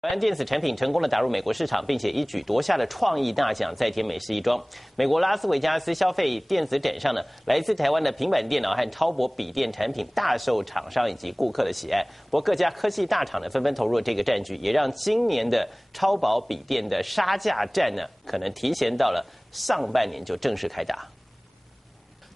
台湾电子产品成功的打入美国市场，并且一举夺下了创意大奖，再添美事一桩。美国拉斯维加斯消费电子展上呢，来自台湾的平板电脑和超薄笔电产品大受厂商以及顾客的喜爱。不过各家科技大厂呢纷纷投入这个战局，也让今年的超薄笔电的杀价战呢，可能提前到了上半年就正式开打。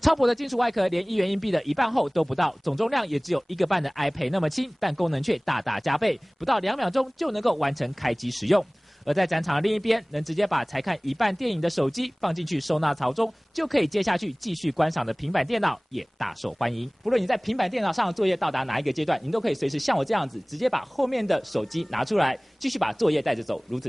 超薄的金属外壳，连一元硬币的一半厚都不到，总重量也只有一个半的 iPad 那么轻，但功能却大大加倍，不到两秒钟就能够完成开机使用。而在展场的另一边，能直接把才看一半电影的手机放进去收纳槽中，就可以接下去继续观赏的平板电脑也大受欢迎。不论你在平板电脑上的作业到达哪一个阶段，您都可以随时像我这样子，直接把后面的手机拿出来，继续把作业带着走。如此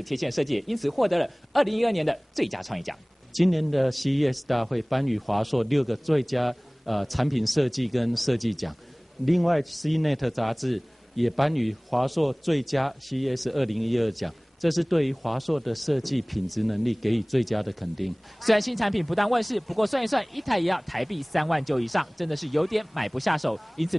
贴线设计，因此获得了二零一二年的最佳创意奖。今年的 CES 大会颁予华硕六个最佳呃产品设计跟设计奖，另外 CNET 杂志也颁予华硕最佳 CES 二零一二奖。这是对于华硕的设计品质能力给予最佳的肯定。虽然新产品不但问世，不过算一算，一台也要台币三万九以上，真的是有点买不下手。因此，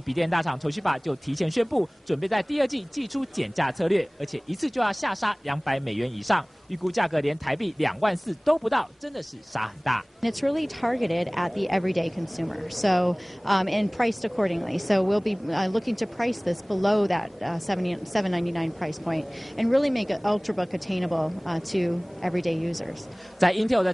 笔电大厂头绪吧就提前宣布，准备在第二季祭出减价策略，而且一次就要下杀两百美元以上，预估价格连台币两万四都不到，真的是杀很大。It's really targeted at the everyday consumer, so um, and priced accordingly. So we'll be uh, looking to price this below that uh, 70, 799 price point and really make it ultra book attainable uh, to everyday users. 在 Intel 的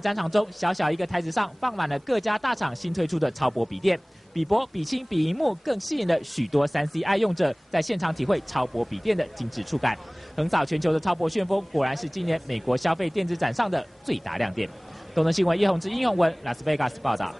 展场中，小小一个台子上放满了各家大厂新推出的超薄笔电， 比薄、比轻、比荧幕，更吸引了许多三 C 爱用者在现场体会超薄笔电的精致触感。横扫全球的超薄旋风，果然是今年美国消费电子展上的最大亮点。东森新闻叶宏志、殷永文，拉斯维加斯报道。